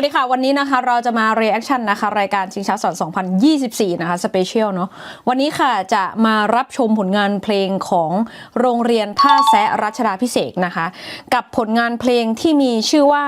วัสดีค่ะ วันนี้นะคะเราจะมา reaction นะคะ รายการชิงช้าสอน 2024 นะคะสเปเชียลเนาะวันนี้ค่ะจะมารับชมผลงานเพลงของโรงเรียนท่าแซะรัชดาพิเศษนะคะ กับผลงานเพลงที่มีชื่อว่า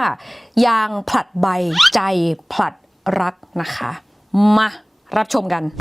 ยางผลัดใบใจผลัดรักนะคะ มารับชมกันแ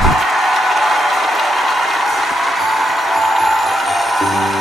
ฟ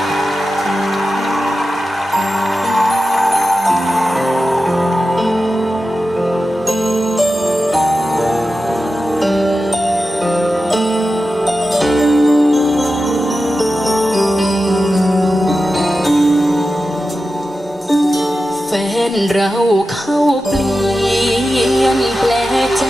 เราเข้าเปลี่ยนแปลใจ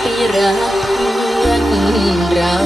ไปรักเพื่อนเรา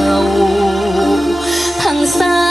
ทั้งเศร้า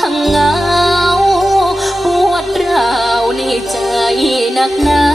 ทั้งเหงาปวดร้าวในใจหนักหนา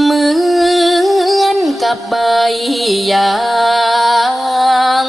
เหมือนกับใบยาง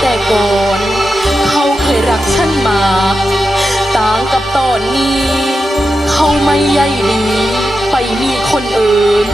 แต่ก่อนเขาเคยรักฉันมากต่างกับตอนนี้ เขาไม่ใยดีไปมีคนอื่น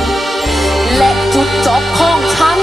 และจุดจบของฉัน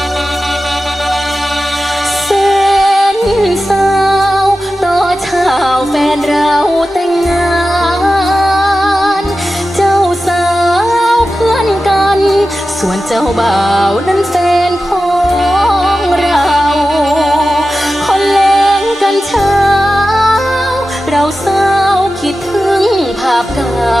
คิดถึงภาพเก่า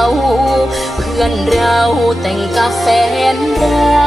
เพื่อนเราแต่งกับแฟนเรา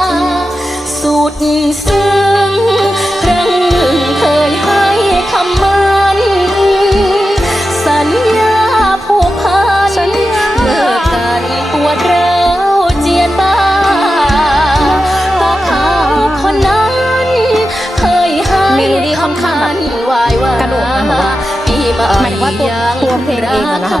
เพลงเองอะนะคะ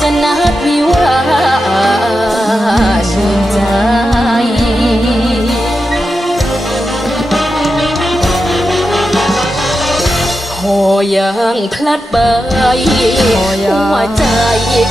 จะนัดวิวาชื่นใจพอยังพลัดใบหัวใจ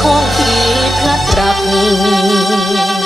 ของพี่พลัดรัก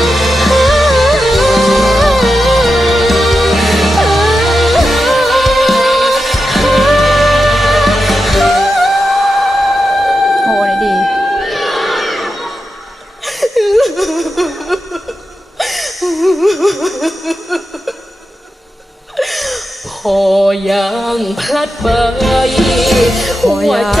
ยังพลัดหัวใจ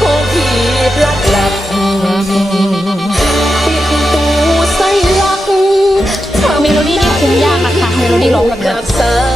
ของพี่พลัดหลับปิดตูใส่ลักเมโลดี้นี่คุ้มยากนะคะเมโลดี้ร้องแบบนี้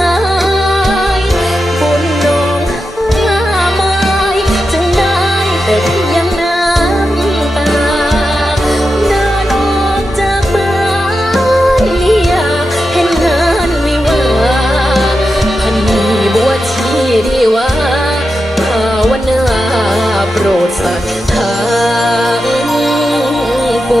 ปู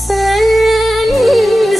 แสน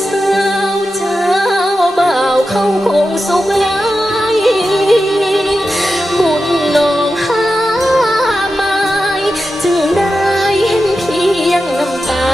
สาวเจ้าบ่าวเขาคงสุขหลายบุญน้องหาไม้จึงได้เห็นเพียงน้ำตา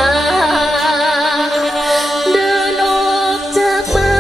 เดินออกจากบ้า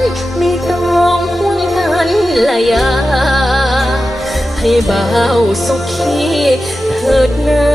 นไม่ต้องห่วงกันละยาให้บ่าวสุขคิด นา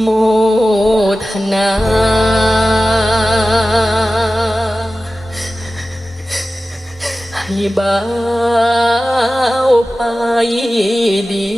โมทนาให้บ่าวไปดี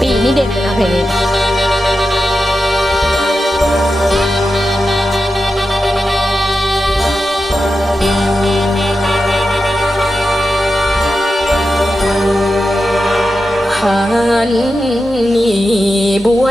ปีนี่เด่นเลยนะเพลงนี้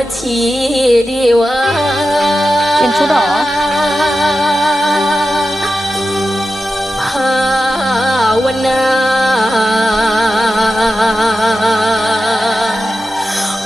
บัวชีดีว่าเป็นชุดเหรอภาวนา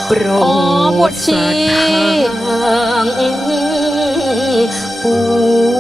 โปรอ๋อดบวชชีทางปว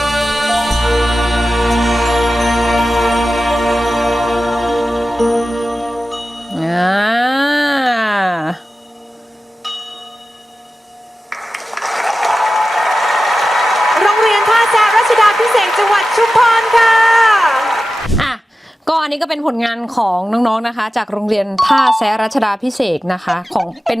อันนี้ก็เป็นผลงานของน้องๆนะคะ จากโรงเรียนท่าแซรัชดาพิเศษนะคะ ของเป็น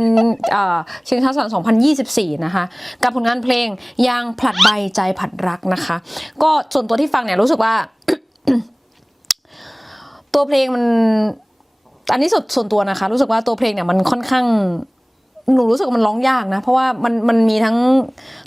เชิงช้าสวรรค์2024 นะคะ กับผลงานเพลงยางผลัดใบใจผลัดรักนะคะ ก็ส่วนตัวที่ฟังเนี่ยรู้สึกว่า ตัวเพลงมัน อันนี้ส่วนส่วนตัวนะคะ รู้สึกว่าตัวเพลงเนี่ยมันค่อนข้างหนูรู้สึกว่ามันร้องยากนะ เพราะว่ามันมันมีทั้ง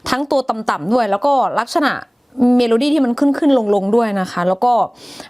ทั้งตัวต่ำๆด้วย แล้วก็ลักษณะ เมโลดี้ที่มันขึ้นขึ้นลงลงด้วยนะคะ แล้วก็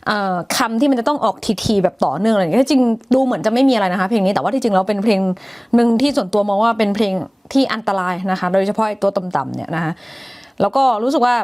เอ่อคำที่มันจะต้องออกทีๆแบบต่อเนื่องอะไรอย่างเงี้ยที่จริงดูเหมือนจะไม่มีอะไรนะคะ เพลงนี้แต่ว่าที่จริงแล้วเป็นเพลงหนึ่งที่ส่วนตัวมองว่าเป็นเพลงที่อันตรายนะคะ โดยเฉพาะตัวต่ำๆเนี่ยนะคะแล้วก็รู้สึกว่า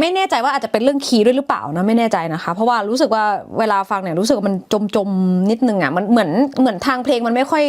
ไม่แน่ใจว่าอาจจะเป็นเรื่องคีย์ด้วยหรือเปล่านะไม่แน่ใจนะคะ เพราะว่ารู้สึกว่าเวลาฟังเนี่ยรู้สึกว่ามันจมจมๆนิดนึงอะมันเหมือนเหมือนทางเพลงมันไม่ค่อย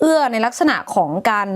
เอื้อในลักษณะของการ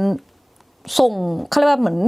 ส่งเขาเรียกว่าเหมือน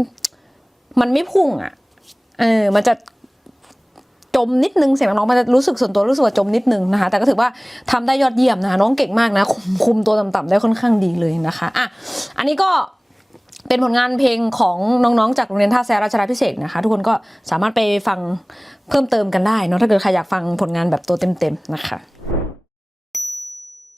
มันไม่พุ่งอะ เออมันจะจมนิดนึงเสียงน้องๆมันจะรู้สึกส่วนตัวรู้สึกว่าจมนิดนึงนะคะ แต่ก็ถือว่าทำได้ยอดเยี่ยมนะคะน้องเก่งมากนะคุมตัวต่ำๆได้ค่อนข้างดีเลยนะคะอะอันนี้ก็เป็นผลงานเพลงของน้องๆ จากโรงเรียนท่าแซราชดาพิเศษนะคะ ทุกคนก็สามารถไปฟังเพิ่มเติมกันได้เนะถ้าเกิดใครอยากฟังผลงานแบบตัวเต็มๆนะคะ